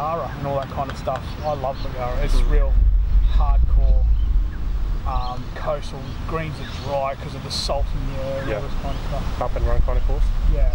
And all that kind of stuff. I love Bargara. It's real hardcore um, coastal. Greens are dry because of the salt in the air and Yeah. all this kind of stuff. Up and run kind of course. Yeah.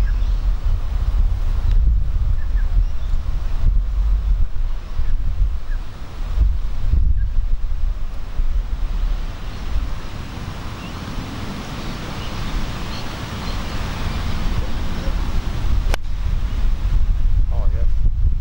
Oh yes.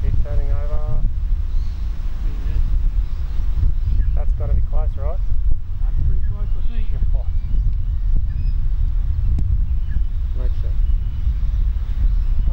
Keep turning over. That's got to be close, right? That's pretty close, I think. Oh. Great shot.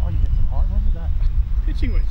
Oh, you get some height. What was that? Pitching wedge.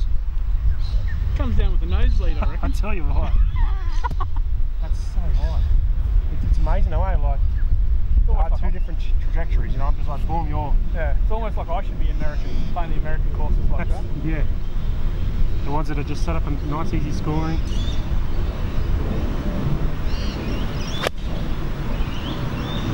Comes down with the nosebleed, I I reckon. Tell you what. That's so high. It's, it's amazing the way like almost uh, like two different trajectories. You know, I'm just like, boom, you're. Yeah, it's almost like I should be American, playing the American courses like that. yeah. The ones that are just set up and nice, easy scoring.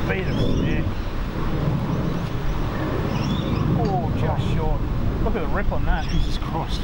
Beat it, yeah. Oh, just short. Look at the rip on that. Jesus Christ.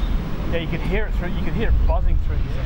Yeah, you could hear it through. You could hear it buzzing through air.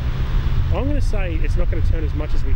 I'm going to say it's not going to turn as much as we.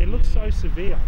It looks so severe.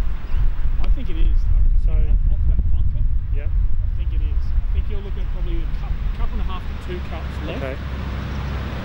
I think it is. So- off that bunker, Yeah. I think it is. I think you're looking at probably a cup, cup and a half to two cups left, Okay.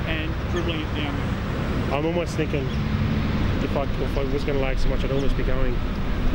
and dribbling it down there. I'm almost thinking if I if I was going to lag so much, I'd almost be going.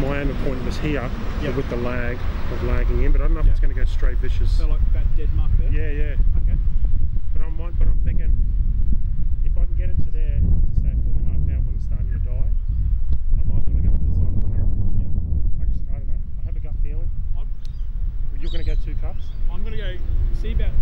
My aim point was here, Yeah. with the lag of lagging in. But I don't know if it's going to go straight vicious. So like that dead muck there. Yeah, yeah. But I'm one- but I'm thinking if I can get it to there, to say a foot and a half out when it's starting to die, I might want to go on the side of the cup. I just I don't know. I have a gut feeling. I'm, You're going to go two cups. I'm gonna go see about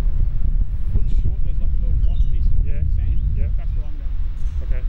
foot short. There's like a little white piece of Yeah. sand. Yeah. That's where I'm going. Okay.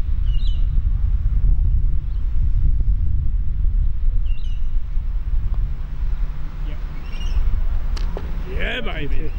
Yep. Yeah, baby.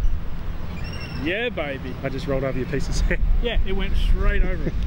Yeah, baby. I just rolled over your piece of sand. Yeah, it went straight over it.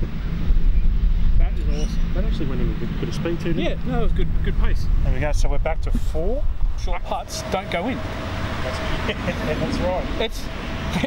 That is awesome. That actually went in a bit of speed too, Yeah, it? no, that was good. Good pace. There we go. So we're back to four. Short ah. putts don't go in. That's, that's right. It's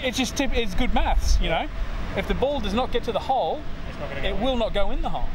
it's just tip, it's good maths, you know. If the ball does not get to the hole, It's not going to it will not go in the hole.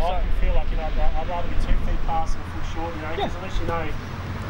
I feel like you know, I'd, rather be two feet past and a foot short, you know, because Yeah. at least you know.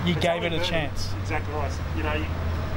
You gave it a 30. chance, Exactly right. You know, you,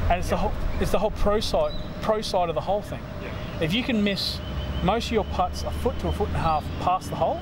and it's the whole it's the whole pro side pro side of the whole thing. yeah. If you can miss most of your putts a foot to a foot and a half past the hole,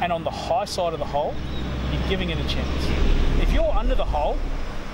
and on the high side of the hole, you're giving it a chance. If you're under the hole,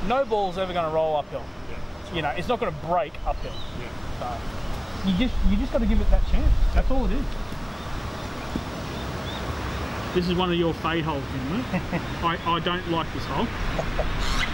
no ball's ever going to roll uphill. Yeah. You know, it's not going to break uphill. Yeah. So you just you just got to give it that chance. That's all it is. This is one of your fade holes, gentlemen. I, I don't like this hole.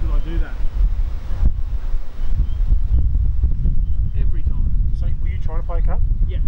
Did I do that? Every time. So were you trying to play a cup? Yeah.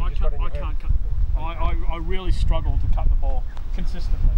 I can't, I can't cut the ball. I, I, I really struggle to cut the ball consistently.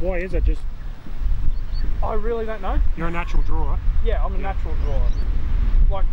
Why is it just I really don't know. you're a natural drawer? Yeah, I'm a Yeah. natural drawer. Like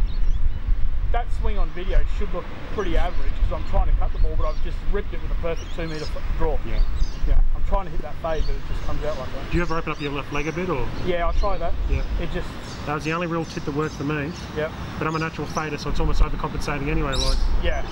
that swing on video should look pretty average because I'm trying to cut the ball, but I've just ripped it with a perfect two meter draw. Yeah. Yeah, I'm trying to hit that fade, but it just comes out like that. Do you ever open up your left leg a bit, or Yeah, I'll try that. yeah? It just, That was the only real tip that worked for me. yep, But I'm a natural fader, so it's almost overcompensating anyway. Like, yeah.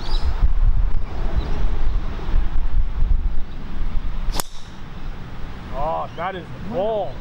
Oh, that is the ball.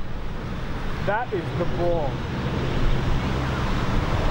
That is the ball.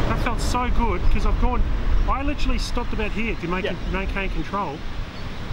that felt so good because I've gone. I literally stopped about here to make Yeah. maintain control,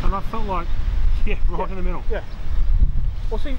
and I felt like, yeah, right Yeah. in the middle. Yeah. Well, see,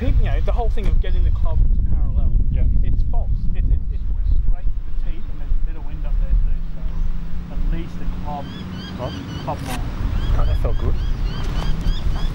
you know, the whole thing of getting the club parallel, Yeah. it's false. It, it, it's we're straight to the teeth, and there's a bit of wind up there too. So at least the club, club more. Oh, that felt good.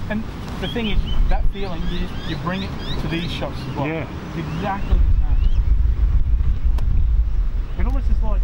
And the thing is, that feeling, you just, you bring it to these shots as well. Yeah. It's exactly the same. It almost is like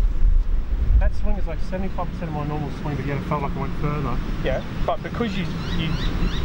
that swing is like 75% of my normal swing, but yet it felt like I went further. Yeah. But because you you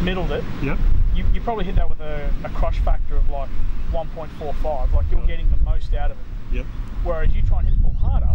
middled it, Yep. you, you probably hit that with a, a crush factor of like 1.45. Like you're Yeah. getting the most out of it. Yep. Whereas you try and hit the ball harder,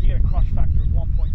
you get a crush factor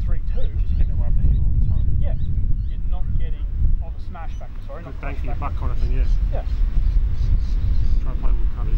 1.32. You're hitting it up the hill all the time. Yeah, you're not getting, oh, the smash factor, sorry, Good not bang crush for your buck kind of thing, yeah. Yeah. Try and play a little cut in.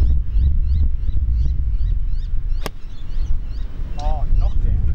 Oh, knockdown.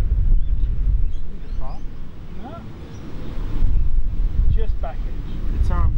Far. No. Just back edge. It's um.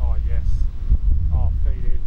Oh yes. Oh feed in.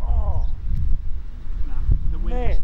Oh Nah, the wind, man, just,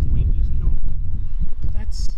the wind just killed it. that's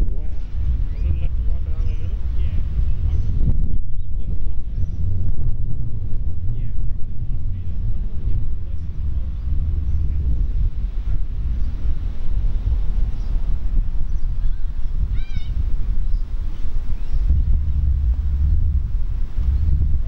wow. A little left to right, but only a little. Yeah.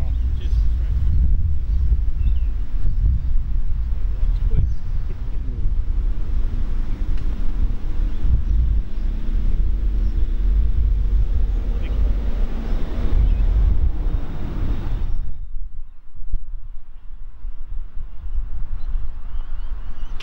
Oh, Just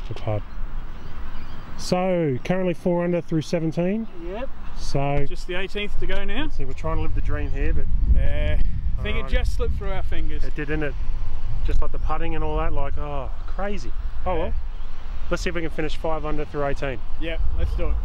Good putt. So currently four under through 17. Yep. So Just the 18th to go now. see, we're trying to live the dream here, but Yeah. I think it just slipped through our fingers. it did, didn't it? Just like the putting and all that, like oh, crazy. Oh well. Let's see if we can finish five under through 18. Yep, let's do it.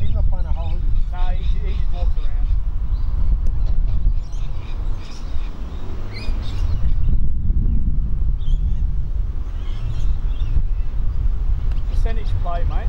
He's not playing a hole, is he? Nah, he, he just walks around. Percentage play, mate.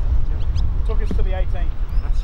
Took us to the 18th. That's,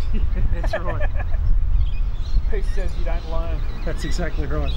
that's right. Who says you don't learn? That's exactly right.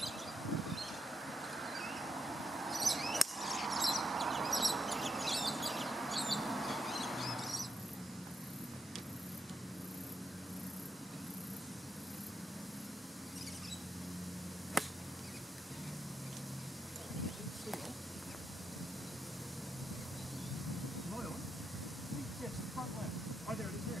Yes, front left. Oh, there it is there.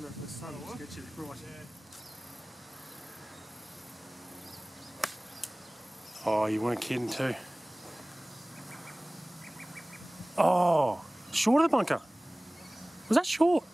The sun you right? Oh, you weren't kidding too. Oh, short of the bunker. Was that short?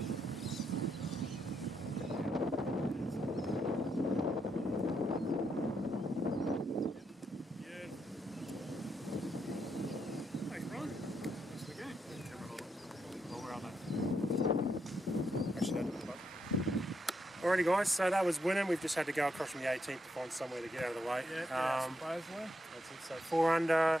Alrighty guys, so that was Wynnum. We've just had to go across from the 18th to find somewhere to get out of the way. Yeah, yeah, um, players were. that's it. So four under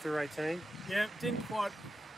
through 18. Yeah, didn't quite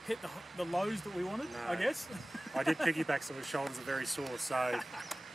hit the, the lows that we wanted, I guess. I did piggyback, so my shoulders are very sore. So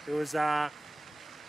it was uh,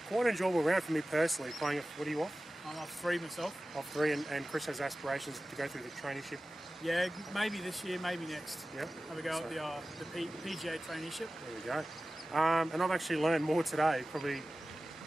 quite an enjoyable round for me personally. Playing, a, what do you want? I'm off three myself. Off three, and, and Chris has aspirations to go through the traineeship. Yeah, maybe this year, maybe next. Yeah. Have a go So- at the, uh, the P- PGA traineeship. There we go. Um, and I've actually learned more today, probably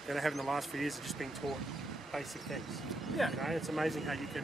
than I have in the last few years of just being taught basic things. Yeah. You know, it's amazing how you can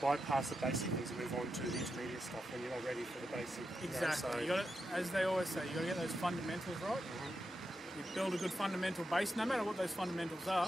bypass the basic things and move on to the intermediate stuff when you're not ready for the basic. you know, Exactly. so- You got to, as they always say, you got to get those fundamentals right. Mm-hmm. You build a good fundamental base, no matter what those fundamentals are.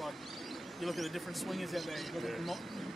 Like you look at the different swingers out there. You look at the.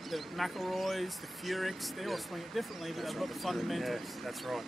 The McIlroys, the Furyks. They all swing it differently, but That's they've got the fundamentals. Yeah, that's right.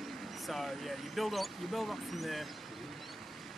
So yeah, you build up. You build up from there.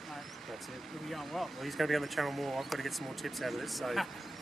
Mate, That's it. you'll be going well. Well, he's going to be on the channel more. I've got to get some more tips out of this. So,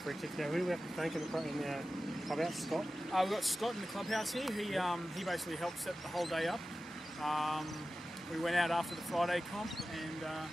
free tips. Now, who do we have to thank in the, in the clubhouse? Scott? Uh, we've got Scott in the clubhouse here. He um, he basically helped set the whole day up. Um, we went out after the Friday comp, and uh,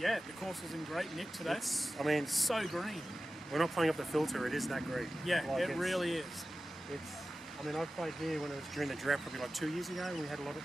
yeah, the course was in great nick today. It's, I mean, so green. We're not playing up the filter. It is that great. Yeah, Like, it really is. It's, I mean, I played here when it was during the drought, probably like two years ago, and we had a lot of.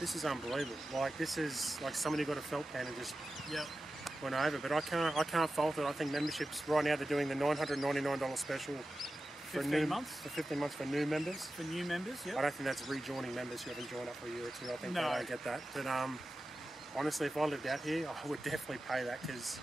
This is unbelievable. Like this is like somebody got a felt pen and just Yep. went over. But I can't, I can't fault it. I think memberships right now they're doing the nine hundred ninety nine dollar special for 15 new months? for fifteen months for new members. For new members, yeah. I don't think that's rejoining members who haven't joined up for a year or two. I think No. they don't get that. But um, honestly, if I lived out here, I would definitely pay that because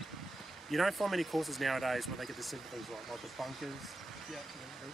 you don't find many courses nowadays where they get the simple things like, like the bunkers, Yep.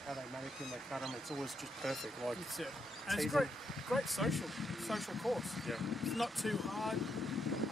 how they make them, they cut them. It's always just perfect. Like, it. And it's Teasing. great, great social, social course. yeah, It's not too hard.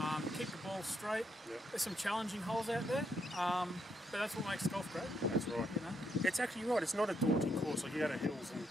Um, kick the ball straight. yeah, There's some challenging holes out there, um, but that's what makes golf great. that's right. You know. It's actually right. It's not a daunting course. Like you go to hills and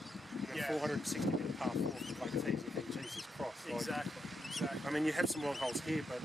you Yeah. know, 460 metre par four to play tees. You think Jesus Christ. Like, Exactly. Exactly. I mean, you have some long holes here, but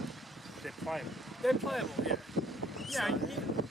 they're playable. They're playable. Yeah. Yeah. So- you,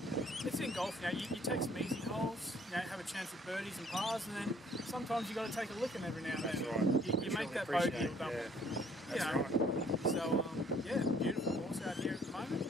it's in golf now. You, you take some easy holes. You know, have a chance at birdies and pars, and then sometimes you got to take a licking every now and That's then. right. You, you make that bogey or double. Yeah, You that's know. right. So um, yeah, beautiful course out here at the moment.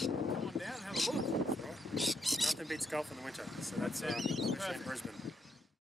Come on down and have a look. That's right. Nothing beats golf in the winter. So that's, That's it. uh, especially in Brisbane.